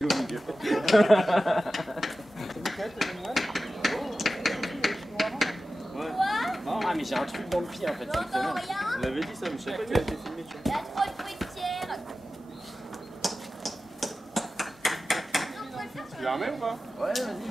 au milieu. Ah mais j'ai un truc dans le pied en fait, J'entends rien. On avait dit ça, mais je sais pas qu'il a été filmé, tu Il y a trop de sur Tu la remets ou pas? Ouais, vas-y.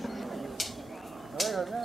Ouais, ça va.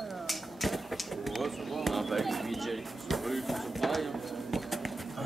Ah bah avec lui gel et tout. Ouais, ils font pareil. Hein.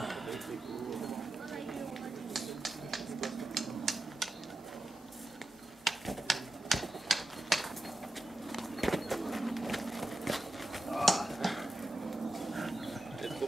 Vous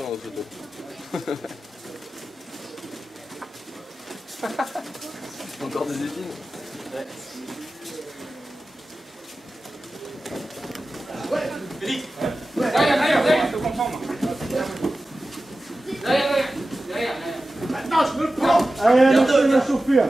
Prends-toi dans le photo. Encore des épines Ouais. Allez, lancez la chauffure.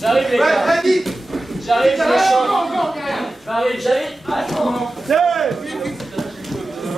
J'arrive les gars. J'arrive, je me change. J'arrive, j'arrive. Attends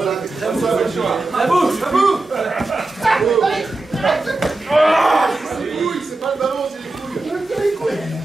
La bouche, la bouche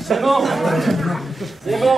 C'est bon C'est bon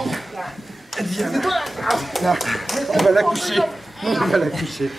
On va la coucher. On va la coucher.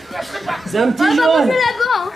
C'est un petit Pas jaune plus là-bas.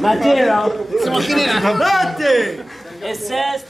Maté là C'est mon kiné là. Battez SS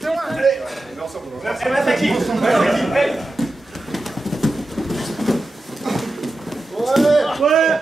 Ouais.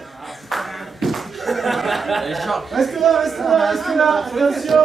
Reste là, reste là, reste là. Attention.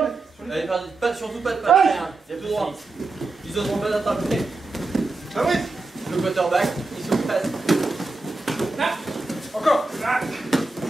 Allez, pas, pas- surtout pas de passe. Il y a tout droit. Ils oseront pas d'attraper. Ah oui. Le quarterback, ils se passent. Encore.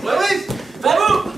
Ouais, oui. Bravo.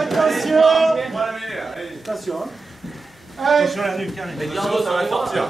Attention. Attention hein. Allez, Mais Gardo, ça va sortir.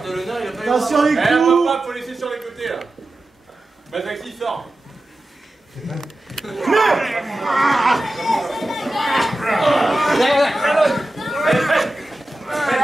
Attention les Eh, on peut coups pas, faut laisser sur les côtés là. Mazaki sort.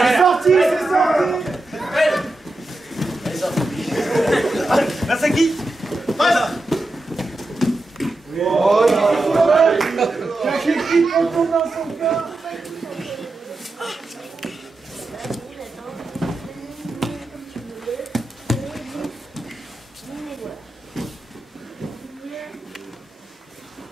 C'est sorti, c'est sorti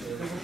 something.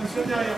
Monsieur derrière.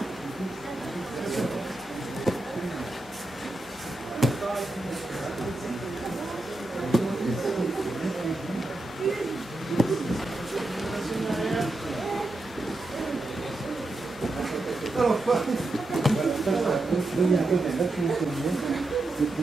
Ah, du coup,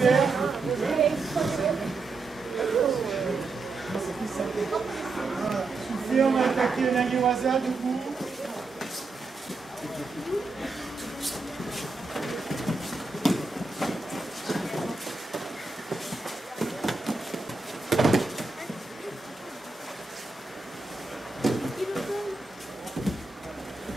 derrière. Soufflez, on va attaquer Nangiwaza du coup.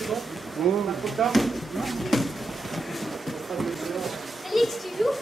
C'est bon Pas trop tard Félix, tu joues?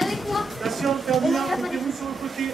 Avec moi Attention, Ferdinand, mettez-vous sur le côté.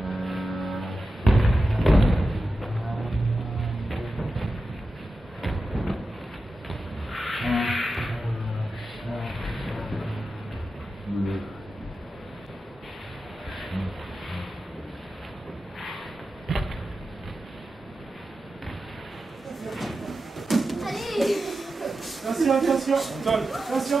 Attention, attention. Attention.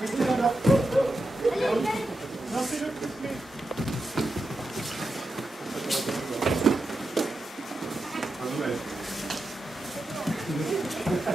Restez là-bas. Lancez-le plus près. T'as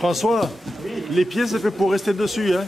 François, les pieds c'est fait pour rester dessus. Hein.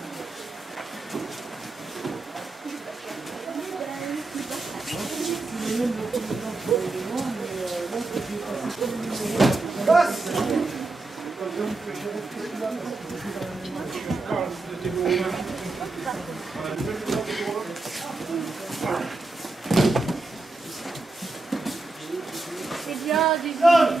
Bien, des